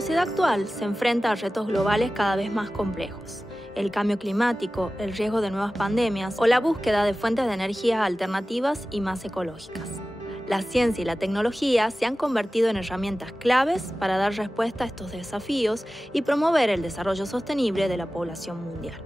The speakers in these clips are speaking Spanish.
sociedad actual se enfrenta a retos globales cada vez más complejos. El cambio climático, el riesgo de nuevas pandemias o la búsqueda de fuentes de energía alternativas y más ecológicas. La ciencia y la tecnología se han convertido en herramientas claves para dar respuesta a estos desafíos y promover el desarrollo sostenible de la población mundial.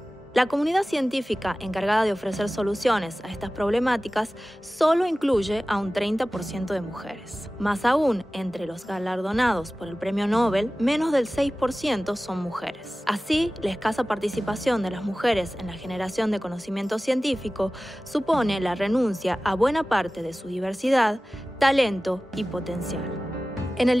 La comunidad científica encargada de ofrecer soluciones a estas problemáticas solo incluye a un 30% de mujeres. Más aún, entre los galardonados por el Premio Nobel, menos del 6% son mujeres. Así, la escasa participación de las mujeres en la generación de conocimiento científico supone la renuncia a buena parte de su diversidad, talento y potencial. En el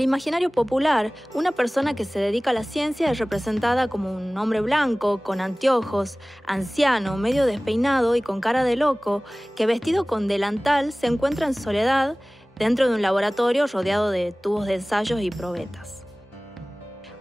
imaginario popular, una persona que se dedica a la ciencia es representada como un hombre blanco, con anteojos, anciano, medio despeinado y con cara de loco, que vestido con delantal se encuentra en soledad dentro de un laboratorio rodeado de tubos de ensayos y probetas.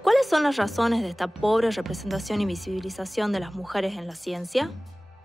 ¿Cuáles son las razones de esta pobre representación y visibilización de las mujeres en la ciencia?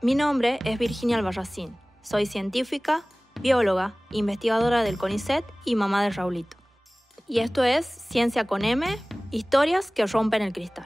Mi nombre es Virginia Albarracín. Soy científica, bióloga, investigadora del CONICET y mamá de Raulito y esto es Ciencia con M, historias que rompen el cristal.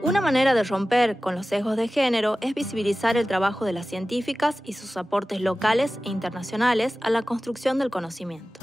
Una manera de romper con los sesgos de género es visibilizar el trabajo de las científicas y sus aportes locales e internacionales a la construcción del conocimiento.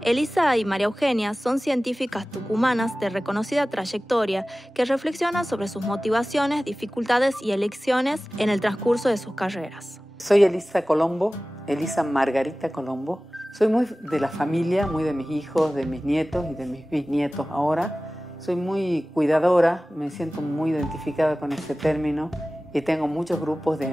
Elisa y María Eugenia son científicas tucumanas de reconocida trayectoria que reflexionan sobre sus motivaciones, dificultades y elecciones en el transcurso de sus carreras. Soy Elisa Colombo, Elisa Margarita Colombo. Soy muy de la familia, muy de mis hijos, de mis nietos y de mis bisnietos ahora. Soy muy cuidadora, me siento muy identificada con este término y tengo muchos grupos de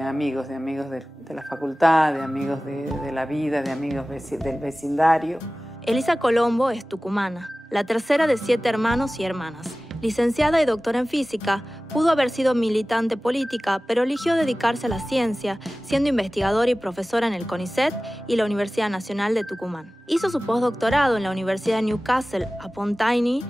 amigos, de amigos de, la facultad, de amigos de, la vida, de amigos del vecindario. Elisa Colombo es tucumana, la tercera de siete hermanos y hermanas. Licenciada y doctora en física, pudo haber sido militante política, pero eligió dedicarse a la ciencia, siendo investigadora y profesora en el CONICET y la Universidad Nacional de Tucumán. Hizo su postdoctorado en la Universidad de Newcastle upon Tyne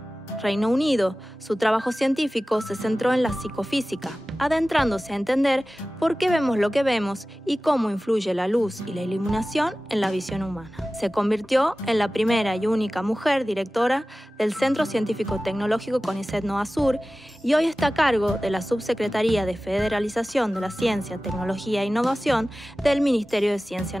Reino Unido. Su trabajo científico se centró en la psicofísica, adentrándose a entender por qué vemos lo que vemos y cómo influye la luz y la iluminación en la visión humana. Se convirtió en la primera y única mujer directora del Centro Científico Tecnológico CONICET Nova Sur y hoy está a cargo de la Subsecretaría de Federalización de la Ciencia, Tecnología e Innovación del Ministerio de Ciencia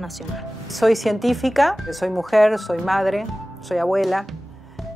Nacional. Soy científica, soy mujer, soy madre, soy abuela,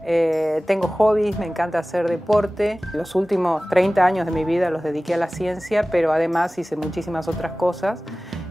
eh, tengo hobbies, me encanta hacer deporte. Los últimos 30 años de mi vida los dediqué a la ciencia, pero además hice muchísimas otras cosas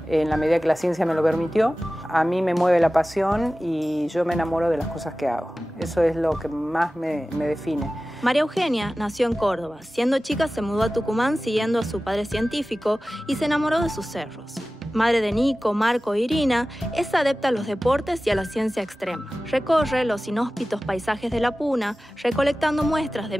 en la medida que la ciencia me lo permitió. A mí me mueve la pasión y yo me enamoro de las cosas que hago. Eso es lo que más me, me define. María Eugenia nació en Córdoba. Siendo chica se mudó a Tucumán siguiendo a su padre científico y se enamoró de sus cerros madre de Nico, Marco e Irina, es adepta a los deportes y a la ciencia extrema. Recorre los inhóspitos paisajes de la Puna, recolectando muestras de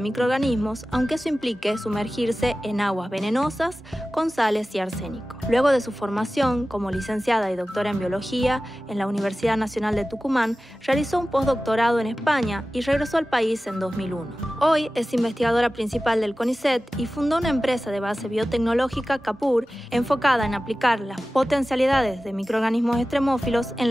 microorganismos, aunque eso implique sumergirse en aguas venenosas con sales y arsénico. Luego de su formación como licenciada y doctora en biología en la Universidad Nacional de Tucumán, realizó un postdoctorado en España y regresó al país en 2001. Hoy es investigadora principal del CONICET y fundó una empresa de base biotecnológica, Capur, enfocada en aplicar las potencialidades de microorganismos extremófilos en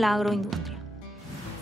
la agroindustria.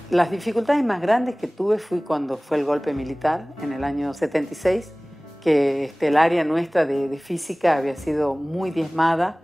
Las dificultades más grandes que tuve fue cuando fue el golpe militar en el año 76, que este, el área nuestra de, física había sido muy diezmada,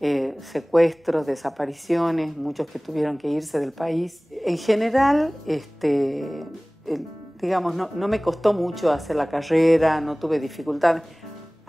eh, secuestros, desapariciones, muchos que tuvieron que irse del país. En general, este, digamos, no, no me costó mucho hacer la carrera, no tuve dificultades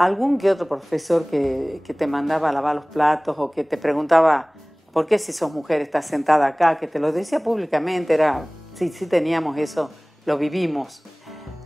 algún que otro profesor que, te mandaba a lavar los platos o que te preguntaba por qué si sos mujer estás sentada acá, que te lo decía públicamente, era, sí, sí teníamos eso, lo vivimos.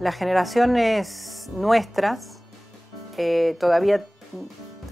Las generaciones nuestras eh, todavía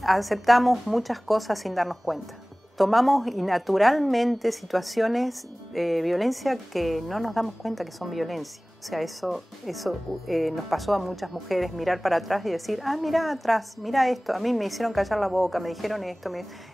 aceptamos muchas cosas sin darnos cuenta. Tomamos y naturalmente situaciones de violencia que no nos damos cuenta que son violencia. O sea, eso, eso eh, nos pasó a muchas mujeres, mirar para atrás y decir, ah, mira atrás, mira esto, a mí me hicieron callar la boca, me dijeron esto,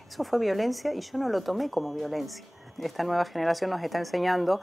eso fue violencia y yo no lo tomé como violencia. Esta nueva generación nos está enseñando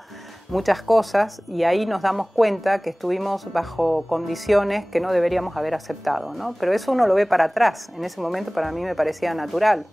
muchas cosas y ahí nos damos cuenta que estuvimos bajo condiciones que no deberíamos haber aceptado, ¿no? Pero eso uno lo ve para atrás, en ese momento para mí me parecía natural,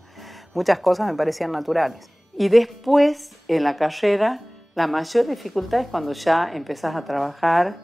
muchas cosas me parecían naturales. Y después, en la carrera, La mayor dificultad es cuando ya empezás a trabajar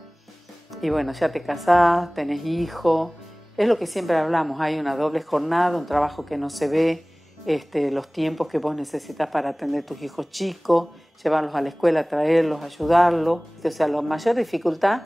y bueno, ya te casás, tenés hijos. Es lo que siempre hablamos, hay una doble jornada, un trabajo que no se ve, este, los tiempos que vos necesitas para atender a tus hijos chicos, llevarlos a la escuela, traerlos, ayudarlos. O sea, la mayor dificultad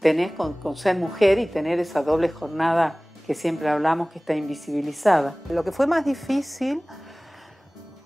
tenés con ser mujer y tener esa doble jornada que siempre hablamos que está invisibilizada. Lo que fue más difícil,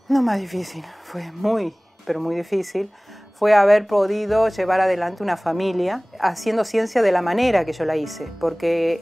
no más difícil, fue muy, pero muy difícil, fue haber podido llevar adelante una familia haciendo ciencia de la manera que yo la hice, porque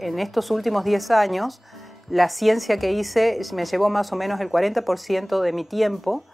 en estos últimos 10 años la ciencia que hice me llevó más o menos el 40% de mi tiempo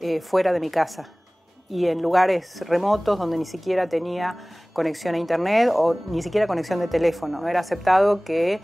eh, fuera de mi casa y en lugares remotos donde ni siquiera tenía conexión a internet o ni siquiera conexión de teléfono. No era aceptado que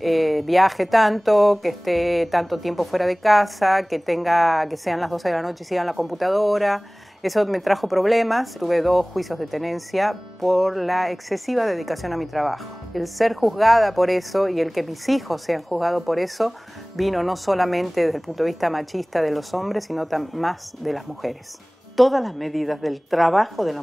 eh, viaje tanto, que esté tanto tiempo fuera de casa, que, tenga, que sean las 12 de la noche y siga la computadora. Eso me trajo problemas. Tuve dos juicios de tenencia por la excesiva dedicación a mi trabajo. El ser juzgada por eso y el que mis hijos sean juzgados por eso vino no solamente desde el punto de vista machista de los hombres, sino más de las mujeres. Todas las medidas del trabajo de la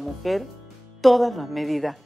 mujer todas las medidas,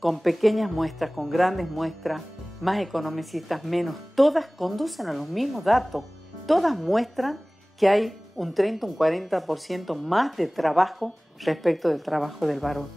con pequeñas muestras, con grandes muestras, más economicistas, menos, todas conducen a los mismos datos. Todas muestran que hay un 30, un 40% más de trabajo respecto del trabajo del varón.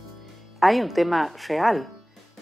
Hay un tema real,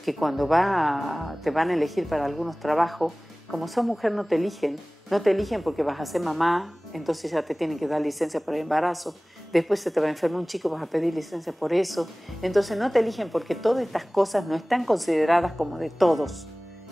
que cuando va, te van a elegir para algunos trabajos, como sos mujer no te eligen, no te eligen porque vas a ser mamá, entonces ya te tienen que dar licencia por el embarazo, después se te va a enfermar un chico, vas a pedir licencia por eso. Entonces no te eligen porque todas estas cosas no están consideradas como de todos.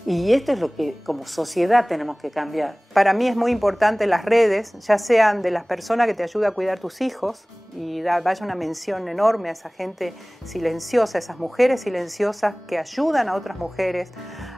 Y esto es lo que como sociedad tenemos que cambiar. Para mí es muy importante las redes, ya sean de las personas que te ayudan a cuidar tus hijos, y vaya una mención enorme a esa gente silenciosa, esas mujeres silenciosas que ayudan a otras mujeres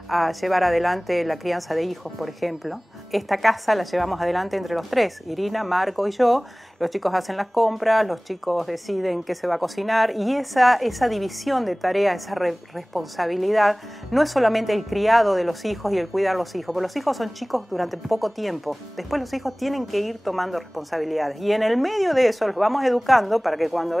a llevar adelante la crianza de hijos, por ejemplo esta casa la llevamos adelante entre los tres, Irina, Marco y yo. Los chicos hacen las compras, los chicos deciden qué se va a cocinar y esa, esa división de tareas, esa responsabilidad, no es solamente el criado de los hijos y el cuidar a los hijos, porque los hijos son chicos durante poco tiempo. Después los hijos tienen que ir tomando responsabilidades y en el medio de eso los vamos educando para que cuando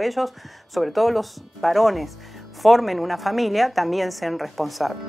ellos, sobre todo los varones, formen una familia, también sean responsables.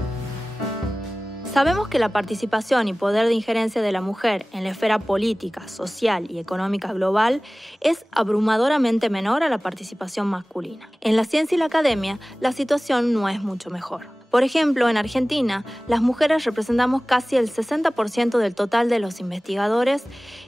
Sabemos que la participación y poder de injerencia de la mujer en la esfera política, social y económica global es abrumadoramente menor a la participación masculina. En la ciencia y la academia, la situación no es mucho mejor. Por ejemplo, en Argentina, las mujeres representamos casi el 60% del total de los investigadores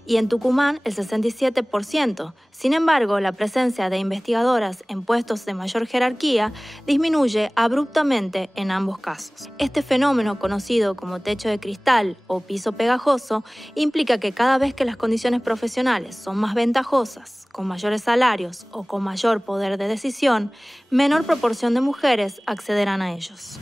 y en Tucumán el 67%. Sin embargo, la presencia de investigadoras en puestos de mayor jerarquía disminuye abruptamente en ambos casos. Este fenómeno, conocido como techo de cristal o piso pegajoso, implica que cada vez que las condiciones profesionales son más ventajosas, con mayores salarios o con mayor poder de decisión, menor proporción de mujeres accederán a ellos.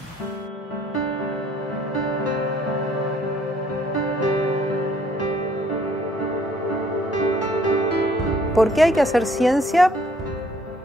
¿Por qué hay que hacer ciencia?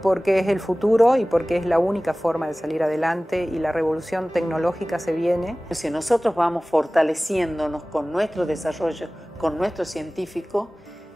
Porque es el futuro y porque es la única forma de salir adelante y la revolución tecnológica se viene. Si nosotros vamos fortaleciéndonos con nuestro desarrollo, con nuestro científico,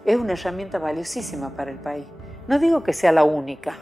es una herramienta valiosísima para el país. No digo que sea la única,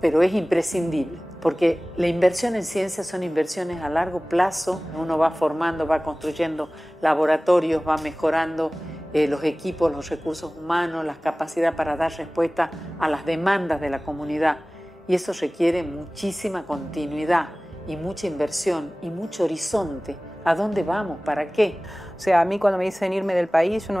pero es imprescindible, porque la inversión en ciencia son inversiones a largo plazo. Uno va formando, va construyendo laboratorios, va mejorando eh, los equipos, los recursos humanos, la capacidad para dar respuesta a las demandas de la comunidad. Y eso requiere muchísima continuidad y mucha inversión y mucho horizonte. ¿A dónde vamos? ¿Para qué? O sea, a mí cuando me dicen irme del país, yo no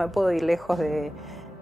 me puedo ir lejos de,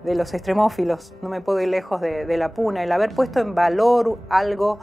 los extremófilos, no me puedo ir lejos de, de la puna. El haber puesto en valor algo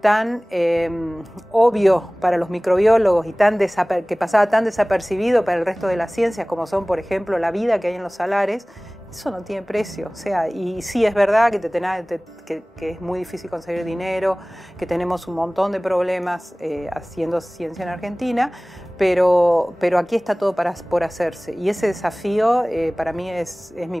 tan em, obvio para los microbiólogos y tan que pasaba tan desapercibido para el resto de las ciencias, como son, por ejemplo, la vida que hay en los salares, eso no tiene precio. O sea, y sí es verdad que, te, que, es muy difícil conseguir dinero, que tenemos un montón de problemas eh, haciendo ciencia en Argentina, pero, pero aquí está todo para, por hacerse. Y ese desafío eh, para mí es, es mi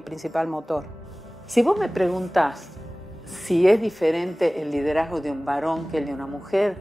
principal motor. Si vos me preguntás si es diferente el liderazgo de un varón que el de una mujer,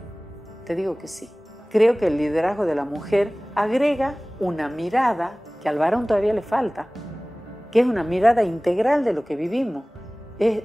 te digo que sí. Creo que el liderazgo de la mujer agrega una mirada que al varón todavía le falta, que es una mirada integral de lo que vivimos.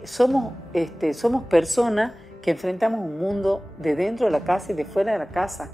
somos, este, somos personas que enfrentamos un mundo de dentro de la casa y de fuera de la casa.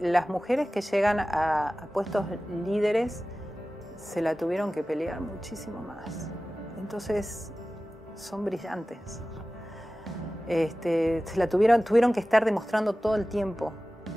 Las mujeres que llegan a, puestos líderes se la tuvieron que pelear muchísimo más. Entonces son brillantes. Este, la tuvieron, tuvieron que estar demostrando todo el tiempo,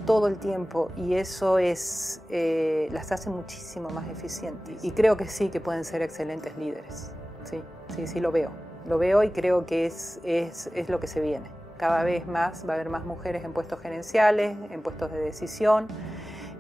todo el tiempo, y eso es, eh, las hace muchísimo más eficientes. Y creo que sí que pueden ser excelentes líderes. Sí, sí, sí lo veo. Lo veo y creo que es, es, es lo que se viene. Cada vez más va a haber más mujeres en puestos gerenciales, en puestos de decisión,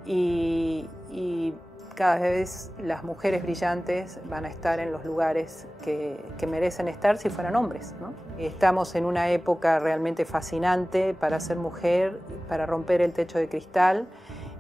y cada vez las mujeres brillantes van a estar en los lugares que, merecen estar si fueran hombres. Estamos en una época realmente fascinante para ser mujer, para romper el techo de cristal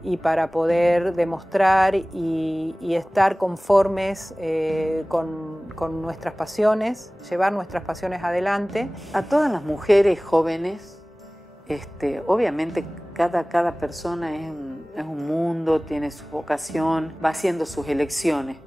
y para poder demostrar y, estar conformes eh, con, nuestras pasiones, llevar nuestras pasiones adelante. A todas las mujeres jóvenes, este, obviamente cada, cada persona es un mundo, tiene su vocación, va haciendo sus elecciones,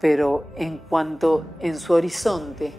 pero en cuanto en su horizonte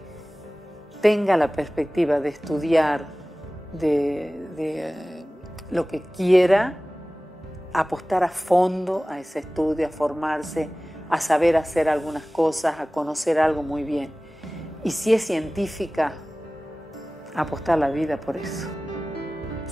tenga la perspectiva de estudiar, de, eh, lo que quiera, apostar a fondo a ese estudio, a formarse, a saber hacer algunas cosas, a conocer algo muy bien. Y si es científica, apostar la vida por eso.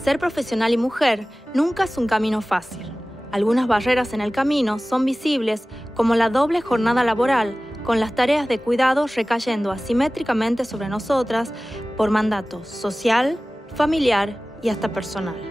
Ser profesional y mujer nunca es un camino fácil. Algunas barreras en el camino son visibles, como la doble jornada laboral, con las tareas de cuidado recayendo asimétricamente sobre nosotras por mandato social, familiar y hasta personal.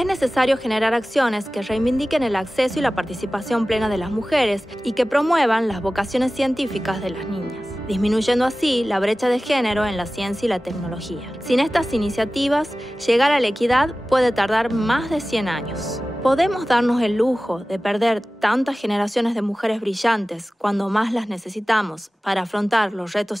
Es necesario generar acciones que reivindiquen el acceso y la participación plena de las mujeres y que promuevan las vocaciones científicas de las niñas disminuyendo así la brecha de género en la ciencia y la tecnología. Sin estas iniciativas, llegar a la equidad puede tardar más de 100 años. ¿Podemos darnos el lujo de perder tantas generaciones de mujeres brillantes cuando más las necesitamos para afrontar los retos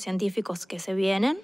científicos que se vienen?